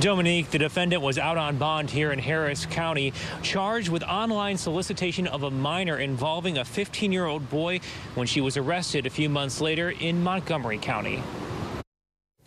Dominique, the defendant, was out on bond here in Harris County, charged with online solicitation of a minor involving a 15 year old boy when she was arrested a few months later in Montgomery County.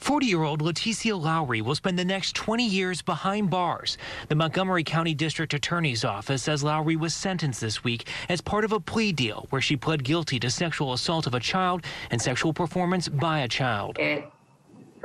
40 year old Leticia Lowry will spend the next 20 years behind bars. The Montgomery County District Attorney's Office says Lowry was sentenced this week as part of a plea deal where she pled guilty to sexual assault of a child and sexual performance by a child. It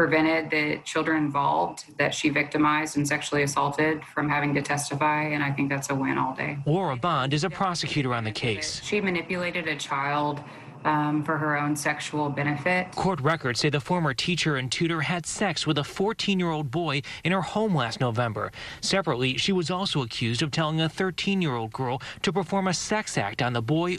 prevented the children involved that she victimized and sexually assaulted from having to testify, and I think that's a win all day. Laura Bond is a prosecutor on the case. She manipulated a child um, for her own sexual benefit. Court records say the former teacher and tutor had sex with a 14 year old boy in her home last November. Separately, she was also accused of telling a 13 year old girl to perform a sex act on the boy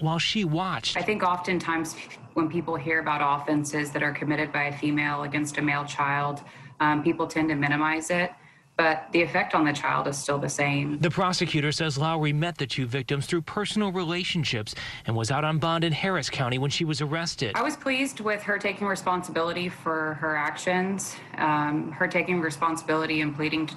while she watched. I think oftentimes when people hear about offenses that are committed by a female against a male child, um, people tend to minimize it but the effect on the child is still the same. The prosecutor says Lowry met the two victims through personal relationships and was out on bond in Harris County when she was arrested. I was pleased with her taking responsibility for her actions, um, her taking responsibility and pleading to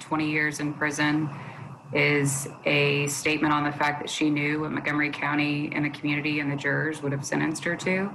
20 years in prison is a statement on the fact that she knew what Montgomery County and the community and the jurors would have sentenced her to.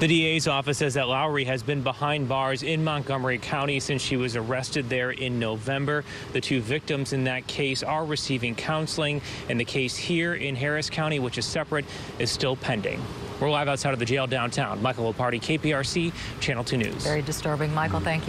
The DA's office says that Lowry has been behind bars in Montgomery County since she was arrested there in November. The two victims in that case are receiving counseling, and the case here in Harris County, which is separate, is still pending. We're live outside of the jail downtown. Michael Lopardi, KPRC, Channel 2 News. Very disturbing. Michael, thank you.